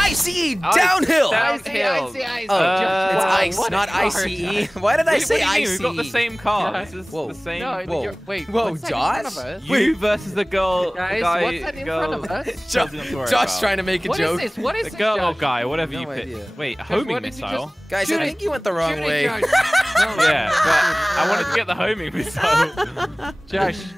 ICE Ice downhill. down- Icy, Downhill. icy, icy. Oh, Uh, it's wow, ice, what not ICE. Josh. Why did I What- say what do you mean? ICE? We've got the same car. Yeah. This is Whoa. the same. No, Whoa. wait. Whoa, what's that in front Josh? You versus the girl. Guys, the guy, what's that in girl, front of us? Josh, Josh about. trying to make a What is joke. this? What is The this, girl or Josh? guy, whatever No you pick. idea. Wait, Josh, homing what did you missile. Guys, Shoot I think you went the wrong way. Josh. Yeah, but I wanted to get the homing missile. Josh.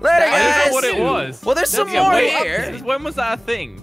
Later, I didn't know what it was. Well, there's some more here. When was that a thing?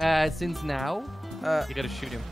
Uh, since now, Uh, you gotta shoot him.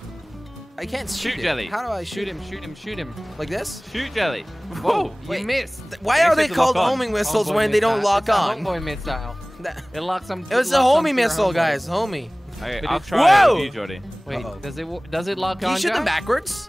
I can't shoot, Shoot it. Jelly. How do I Shoot him, shoot him, shoot him. Like this? Shoot jelly. Whoa, wait. you missed. Why are they called homing missiles Homeboy when they don't lock It's a on? Homeboy missile. That- It locks them. It was a locks homie missile, guys. Homie. Okay, I'll try Whoa! it with you, Jordy. Wait, Uh-oh. does it does it lock Can on? you shoot them Josh? backwards?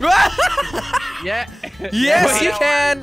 Yeah. yes, Wait, you can.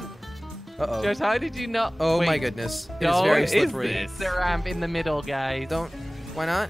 Uh oh. Josh, how did you not? Oh Wait, my goodness. It is No, very what is slippery. this? The ramp in the middle, guys. Don't. Why not?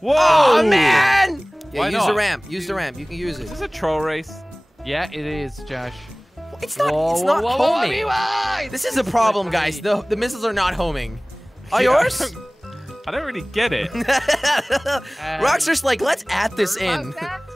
Whoa! Oh man! Yeah, Why use the ramp. Use the ramp. You can use Is it. this a troll race? Yeah, it is, Josh. It's not. Whoa, it's not whoa, whoa, homing. whoa, This is a problem, guys. The the missiles are not homing. Are Yeah, I yours? don't- I don't really get it. Um, Rockstar's like, let's add this in.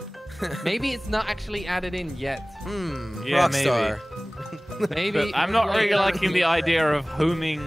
Maybe it's not actually added in yet. Hmm. Yeah, Rockstar. Maybe. But I'm not really liking the idea of homing.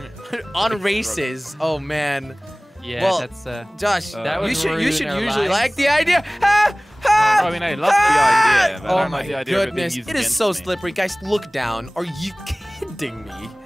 On races. Oh man. Yeah, Well, that's uh. Josh, Uh, That you should you should usually lives. like the idea. Ha, ha, I mean, I love the idea, but I oh don't my like the idea of it goodness, it is so me. slippery, guys. Look down. Are you kidding me?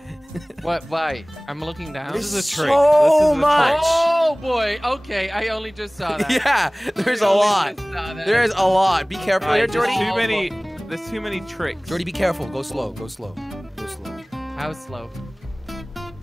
What? Why? I'm looking down. This is a So trick. This is a much. trick. Oh boy. Okay, I only just saw that. yeah, there's I a lot. just saw that. There is a lot. Be careful Right, here, there's Jordy. too many. There's too many tricks. Jordy, be careful. Go slow. Go slow. Go slow. How slow?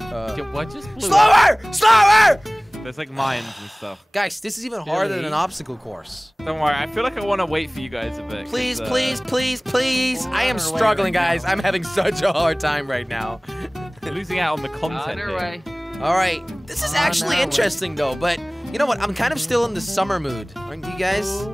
Uh, Okay, What just blew up? slower! Slower! There's like mines and stuff. Guys, this is even harder than an obstacle course. Don't worry. I feel like I want to wait for you guys a bit. Please, uh, please, please, please. I am on our way struggling, right guys. now. I'm having such a hard time right now. losing out on the content. our here. way. All right. This is On actually our way. interesting, though. But you know what? I'm kind of still in the summer mood. Aren't you guys?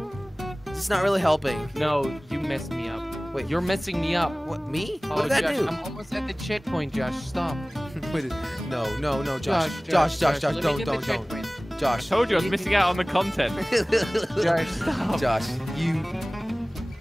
It's not really helping. No, you messed me up. Wait. You're messing me up. What, me? Oh, what did that Josh, do? I'm almost at the checkpoint, Josh. Stop. Wait, no, no, no, Josh. Josh, Josh, Josh, Josh, let me don't, don't, don't. checkpoint. I told you I was missing out on the content. Josh, stop. Josh, you.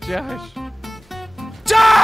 Josh. Josh!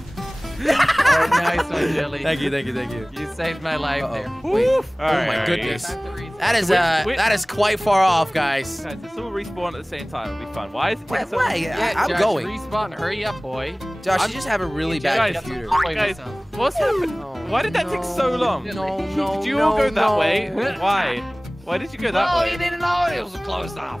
Oh, nice one, Jelly. Thank you, thank you, thank you. You saved my life Uh-oh. there. Wait. All Oh right, my all right. goodness. Time to reset. That is Wait, uh, wait. that is quite far off, guys. Guys, let's all respawn at the same time. It'll be fun. Why is it Wait, taking so why? long? Yeah, I- I'm Josh, going. Respawn. Hurry up, boy. Josh, I'm- you just have a really bad guys, computer. Oh, Guys, what's happened? Oh, Why did that take so long? No, no, Did you no, all go that no. way? Why? Why did you go that oh, way? Oh, you didn't know it was closed off.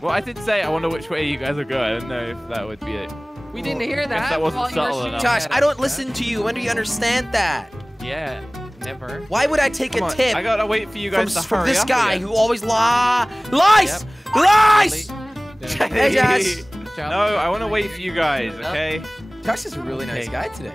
Well, I did say I wonder which way you guys will go. I don't know if that would be it. We didn't hear that. that wasn't Well, subtle enough. Josh, I don't listen to you. When do you understand that? Yeah, never. Why would I take Come a on, tip I gotta wait for you from, guys to from hurry this up guy again. who always lie lies Yep. lies? Hey, Josh. No, I want to wait for you guys. Okay. Josh is a really nice guy today.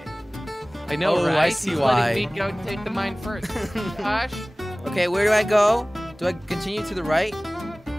I know, Oh, I right? see He's why. letting me go take the mine first. Josh, Okay, where do I go? Do I continue to the right?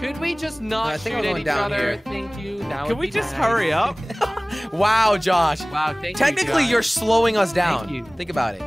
Could we just not I think shoot I'm at each down other? here. Thank you. That Can we just nice. hurry up? Wow, Josh. Wow, thank Technically, you. you're slowing us down. you. Think about it.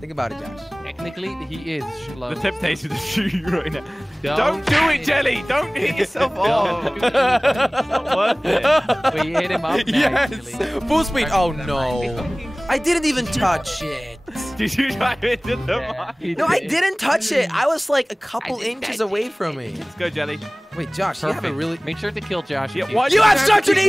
Think about it, Josh. Technically, he is slow. The temptation to shoot you right now. Don't Don't, do it, it. Jelly. Don't hit yourself Don't off. do It's not worth it. We hit him up now, yes. actually. Full speed. Oh no. I didn't even touch it. Did you drive into the Yeah, mine? he No, I did. didn't touch it. I was like a couple did inches away from me. Let's go, Jelly. Wait, Josh, you have a really. Make sure to kill Josh. Yeah, if you- You do have such an easy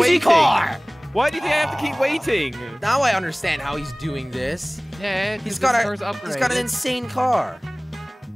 waiting? car. Why did I have to keep waiting? Now I understand how he's doing this. Yeah, He's 'cause got his a he's got an insane car.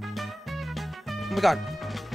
Oh my god.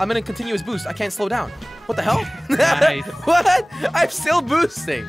I'm in a continuous boost. I can't slow down. What the hell? Nice. what? I'm still boosting.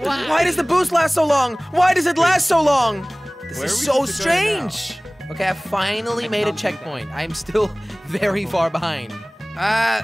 Why? Why does the boost last so long? Why does it last so long? This Where is so we supposed to go now? strange. Okay, I finally I made a can't do that. checkpoint. I'm still very far behind. Uh,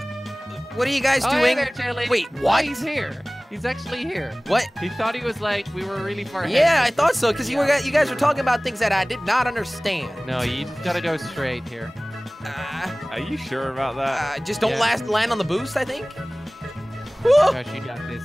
what are you guys Oh, hey doing? there, Charlie. Wait, Oh, what? he's here. He's actually here. What? He thought he was like we were really far ahead. Yeah, I thought so, because you, were- you guys were talking about things that I did not understand. No, you just gotta go straight here. Uh, Are you sure about that? uh, just don't Yeah. last land on the boost, I think. Woo! Josh, you got this.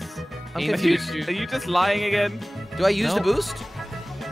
I'm Aim Are you, confused. are you just lying again? Do I use the boost?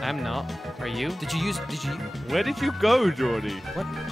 I'm not. Are you? Did you use? Did you? Where did you go, Jordy?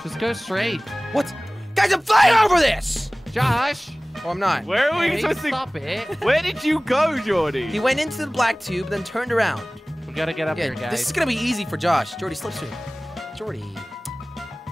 Just go straight. What? Guys, I'm flying over this. Josh. Oh, I'm not. Where are we hey, supposed to? stop it. Where did you go, Jordy? He went into the black tube, then turned around. We gotta get up Yeah, here, guys. this is gonna be easy for Josh. Jordy, slipstream. Jordy,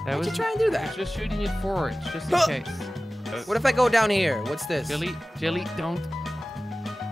that why'd you try and do that? Just shooting it forward, just in Huh. case. What if I go down here? What's this? Jilly, Jilly, don't.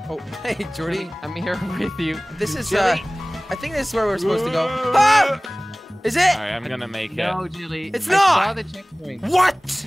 Oh, hey, Jordy. I'm here with you. This is, uh, Jilly. I think this is where we're supposed to go. Ah! Is it? Alright, I'm gonna make it. No, Jilly. It's I not! saw the checkpoint. What?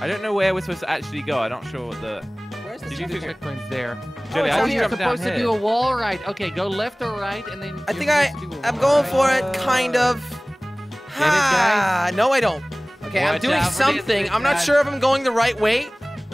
I don't know where we're supposed to actually go. I don't sure what the. Where's the Did The figure? checkpoint's there. Jilly, it's I over you're jumped down supposed to here. do a wall ride. Okay, go left or right, and then. I think I, supposed to do a I'm wall going for it, kind of. guys? Ah, no, I don't. Okay, I'm doing out for this, something. I'm not sure if I'm going the right way,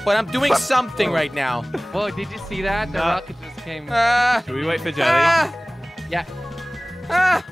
but I'm doing something right now. Whoa, did you see that? The No. rocket just came. Ah, Should we wait for Jelly? ah, yeah. Ah.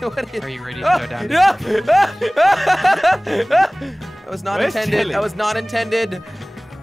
What is- Are you ready to Ah, go down? ah. That was not Where's intended. Tilly? That was not intended.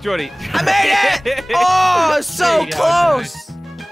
Jordy. I made it! Oh, so There you go, close.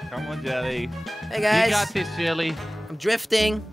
Come on, Jelly. Hey guys. You got this, Jelly. I'm drifting.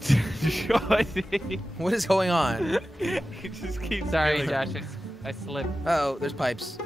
Jordy. What is going on? he just keeps Sorry, Josh. I slipped. Uh oh, there's pipes.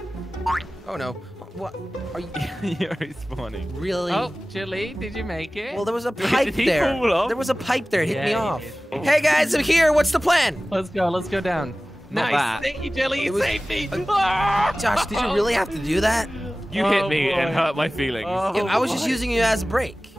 Oh no. What? Are you You're respawning. really? Oh, Jilly, did you make it? Well, there was a Wait, pipe did he there. fall off? There was a pipe there. It hit Yeah, me he off. did. Hey guys, I'm here. What's the plan? Let's go. Let's go down. Not nice. that. Thank you, Jelly. It You was- saved me. uh, Ah! Josh, did you really have to do that? You Oh, hit me and hurt my feelings. Oh, Yeah, I was just using you as a brake.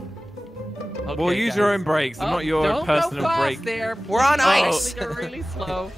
well, Okay, use your own brakes. I'm Oh, not your don't personal go fast brake. there. We're on please. ice. Go really slow.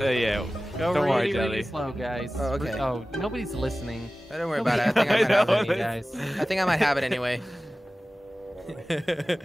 Uh, yeah. Go Don't worry, really Jelly. slow, guys. Oh, okay. Oh, nobody's listening. Uh, Don't worry Nobody about it. I think I might have know. it. you guys. I think I might have it anyway.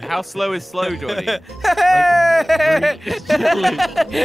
How slow is slow, Jordy? Hey!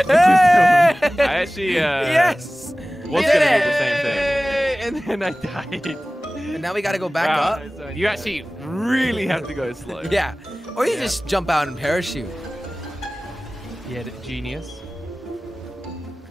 I actually uh, yes. was gonna do the same thing. And then I died. And now we gotta go back Wow. up. So You actually really have to go slow. Yeah. Or you Yeah. just jump out and parachute. Yeah, genius.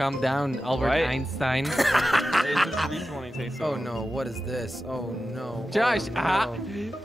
Calm down, Albert Right. Einstein. Is this respawning take so Oh no, what is this? Oh no. Josh, oh, ah,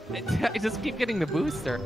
no. I just keep getting the booster.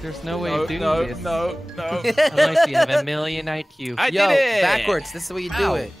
There's no way No, of doing no, this. no, no. No. Unless you have a million IQ. I Yo, did it! backwards. This is the way you do Ow. it.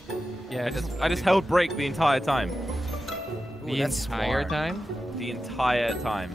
yeah, I just, I just held brake the entire time. Ooh, the entire smart. time. The entire time.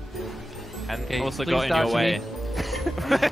And Okay, also please got in your way. me.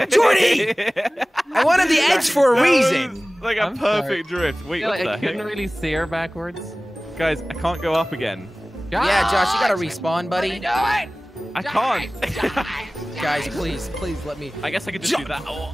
Jordy! I wanted the edge for a reason. like a I'm sorry. perfect drift. Wait, Yeah, what like, the I couldn't heck? really steer backwards. Guys, I can't go up again. Yeah, Josh, you gotta respawn, buddy. I can't. Guys, please, please let me. I guess I could just do that. Oh.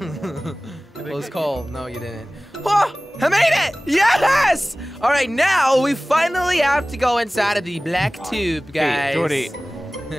Close call. No, you didn't. Oh, I made it! Yes! All right, now we finally have to go inside of the black tube, guys. Hey, Jordy.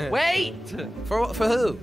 Wait For for who?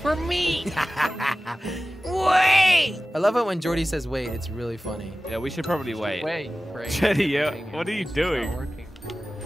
For me. Wait! I love it when Jordy says wait. It's really funny. Yeah, we should probably wait. Wait, great. Jetty, yeah, what are you It's doing?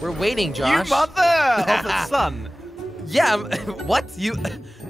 We're waiting, Josh. You mother of the sun. Yeah. I'm- um, What? You,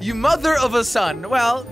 you mother of a son. Well,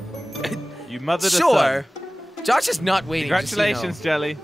You mothered a sure. son. Josh is not waiting. just so you know. Congratulations, Jelly.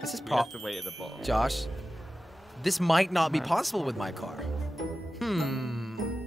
This is You pro- have to the bottom. Josh. This might not be possible with my car.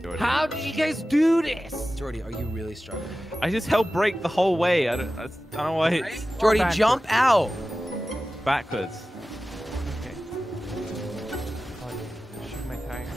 Jordy. How did you guys do this? Jordy, are you really struggling? I just held brake the whole way. I don't, I don't know why it's Jordy, backwards? jump out. backwards. Okay. Oh, shoot my tires.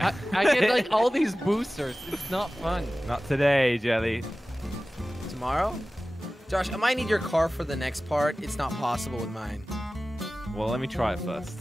Yes. I, I get like all these boosters. It's not fun. Not today, Jelly. Tomorrow? Josh, I might need your car for the next part. It's not possible with mine. Well, let me try it first.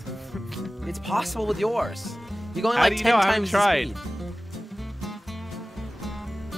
It's possible with yours. You're going How like do you 10 know? I haven't times the speed.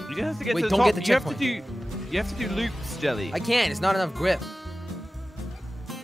You just have to get Wait, to the don't top. get the you have to do. You have to do loops, Jelly. I can't. It's not enough grip.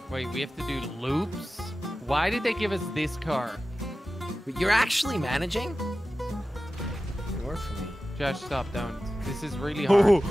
Wait, we have to do loops? Why did they give us this car? But You're actually managing? It worked for me. Josh, stop, don't. This is really oh. hard.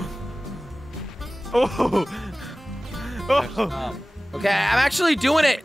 Oh. Oh. Josh, Oh. stop. Okay, I'm actually doing it.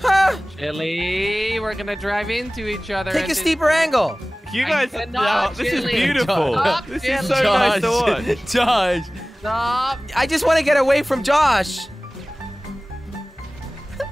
Huh? Chili, we're gonna drive into each other. Take a then- steeper angle. You guys, cannot, oh, this is beautiful. Stop, this Jelly. is so nice to watch. Josh. Stop! I just want to get away from Josh.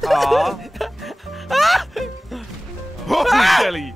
Aw. Oh, Jelly.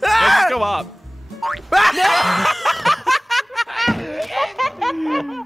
Let's go up. Ah!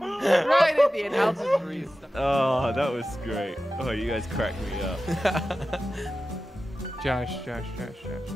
right at the end. I'll just restart. Oh, that was great. Oh, you guys cracked me up. Josh, Josh, Josh, Josh.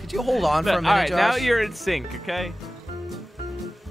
Could you hold on for a minute, all right, now you're in sync, okay?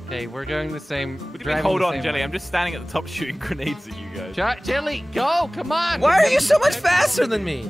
Okay, we're going the same. What do you mean, hold on, Jelly? way. I'm just standing at the top shooting grenades at you guys. Jo- Jelly, go! Come on! Why are you so much faster than me?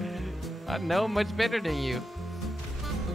I know much better than you.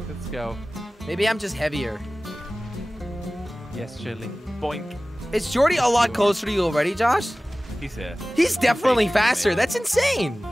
Let's go. Maybe I'm just heavier. Yes, Jelly. Boink. Is Jordy a lot closer to you already, Josh? He's here. He's definitely faster. That's insane.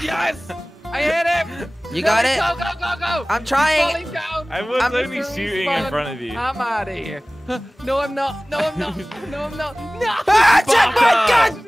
Yes! I hit him! You got Jelly, it? Go, go, go, go! I'm He's trying. falling down. I was I'm only Mr. shooting in front of you. I'm out of here. No, I'm not. No, I'm not. No, I'm not. No! Ah, check my Fuck gun!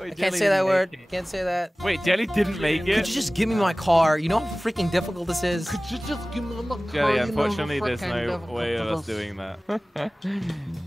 Wait, I can't say that word. make it. Can't say that. Wait, Jelly didn't make it? Could you just give me my car? You know how freaking difficult this is? Could you just give me my car, Jelly, you know, unfortunately, there's fucking no devil way of us us. doing that.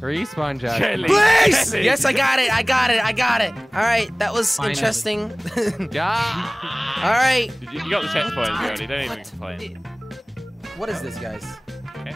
Respawn, Josh. Jelly. Please! Jelly. Yes, I got it. I got it. I got it. All right, that was Finally. interesting. Josh! All right. You, you got the checkpoint, Jelly. Don't even complain. What is this, guys? Okay.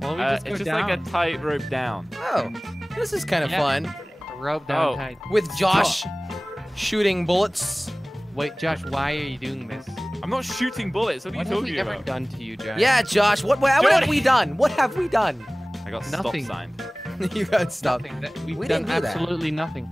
Well, we Uh, just it's just down. like a tight rope down. Oh, this is kind of Yeah. fun. rope down Oh. tight. With Josh shooting bullets. Wait, Josh, why are you doing this? I'm not shooting bullets. What are What you have we ever done to you, Josh? Yeah, Josh. What, what, what have we done? What have we done? I got Nothing. stop signed. you got stopped. Nothing. We've We done didn't do that. absolutely nothing.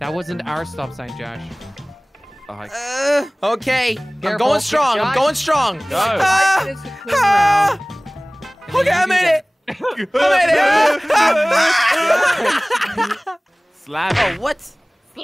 That wasn't our stop sign, Josh. Oh, Uh, okay. I'm going strong. I'm going strong. Go. Ah, This ah. Okay, I made it. I made it. Slam oh, what? I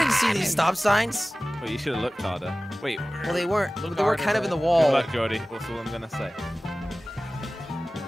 didn't see these stop signs. Wait, you should have looked harder. Wait. Well, they weren't. Look they were harder, kind of in the bro. Good wall. luck, Jordy. That's all I'm gonna say.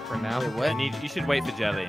For now. Wait, I what? need. You should wait for Jelly.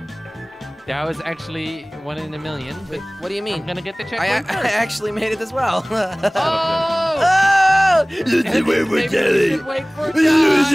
That was actually one in a million. Wait, But what do you mean? I'm mean? gonna get the I, checkpoint I first. actually made it as well. Oh! oh! Maybe we should wait for Josh.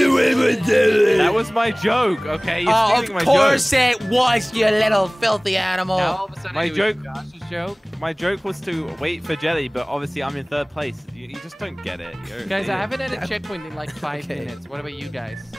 That was my joke. Okay, you're Oh, stealing of course it was, you little filthy animal. Now all of a sudden My joke- Josh's joke. My joke was to wait for Jelly, but obviously I'm in third place. You, you just don't get it. You're an Guys, I haven't had a checkpoint in like five Okay. minutes. What about you guys?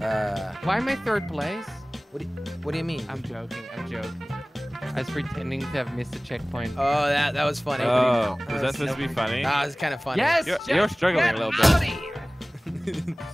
Uh, Why am I third place? what do, you, what do you mean? I'm joking. I'm joking. I was pretending to have missed a checkpoint. Oh, that that was funny. Oh, was that supposed to be funny? That was kind of funny. yes! You're- you're struggling a little bit. out of here.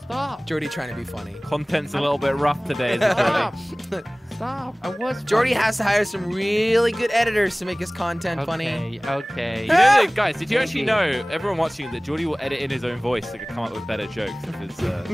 Stop. Jordy trying to be funny. Content's a little bit rough today, Stop. Jordy? Stop. I was. Jordy funny. has to hire some really good editors to make his content funny. Okay. Okay. You know, guys, did you actually Maybe. know, everyone watching, that Jordy will edit in his own voice to come up with better jokes if it's. Uh,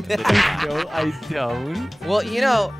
no, I don't. Well, you know,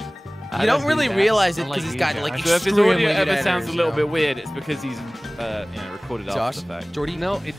I you don't, do really that. realize it Unlike because he's got like so if his audio good ever sounds a little you bit weird, it's because he's, uh, you know, recorded Josh, after the fact. Jordy. No, it.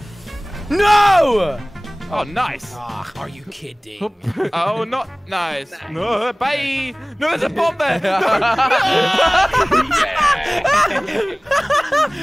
No! Oh, nice. Ah, are you kidding? oh, not nice. No, bye. No, there's a bomb there. No.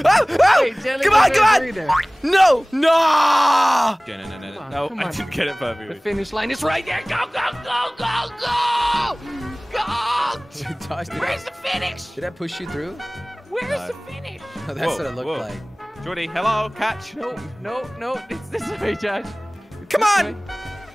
oh, oh, Wait, Jelly come on, come on! there. No, no! No, no, no, no. On, no I didn't get it The finish line is right there. Go, go, go, go, go! Go! Where's the finish? did I push you through? Where's No. the finish? Oh, that's Whoa, what it looked whoa. like. Jordy, hello, catch. No, no, no. It's this way, Josh. It's Come this on! way.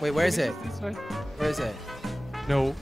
Wait, where is it? This way. Where is it? No.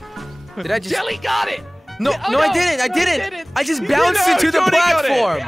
Did I just? Jelly got it. No, Oh, no, I didn't. I No, didn't. didn't. I just bounced did. into the Jordy got it. platform.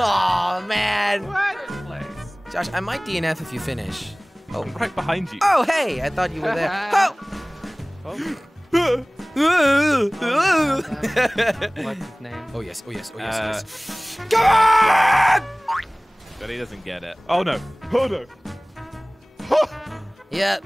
Oh man, Third place. Josh, I might DNF if you finish. Oh, I'm right behind you. Oh, hey, I thought you were there. Oh. Oh. What's his name? oh yes, oh yes, oh yes, Uh, yes. Come on! But he doesn't get it. Oh no. Oh no. Yep.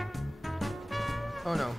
Oh no.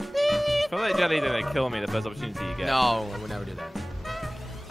I feel like Jelly didn't kill me the first opportunity you get. No, I would never do that.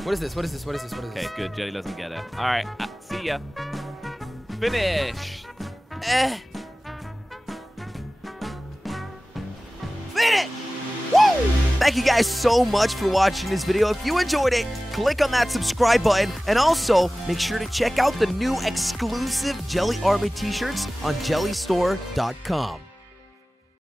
What is this? What is this? What is this? What is this? Okay, good. Jelly doesn't get it. All right. Uh, see ya. Finish. Eh. Thank you guys so much for watching this video. If you enjoyed it, click on that subscribe button and also make sure to check out the new exclusive Jelly Army t-shirts on jellystore.com.